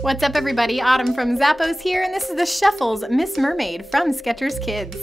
What's up everybody? Autumn from Zappos here and this is the Shuffles Miss Mermaid from Skechers Kids.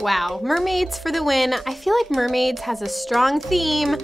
Wow, mermaids for the win. I feel like mermaids has a strong theme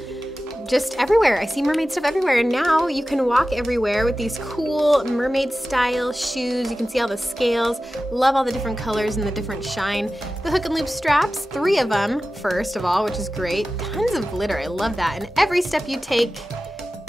just everywhere. I see mermaid stuff everywhere and now you can walk everywhere with these cool mermaid style shoes. You can see all the scales. Love all the different colors and the different shine. The hook and loop straps, three of them first of all, which is great. Tons of glitter, I love that. And every step you take,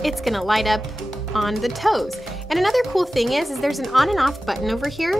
it's gonna light up on the toes. And another cool thing is, is there's an on and off button over here.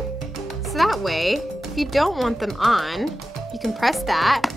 So that way, if you don't want them on, you can press that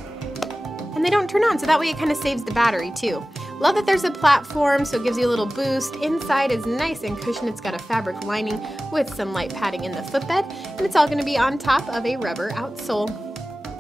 and they don't turn on. So that way it kind of saves the battery too. Love that there's a platform, so it gives you a little boost. Inside is nice and cushioned. It's got a fabric lining with some light padding in the footbed, and it's all gonna be on top of a rubber outsole.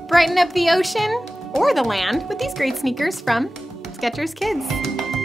Brighten up the ocean or the land with these great sneakers from Skechers Kids.